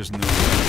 there's no. way.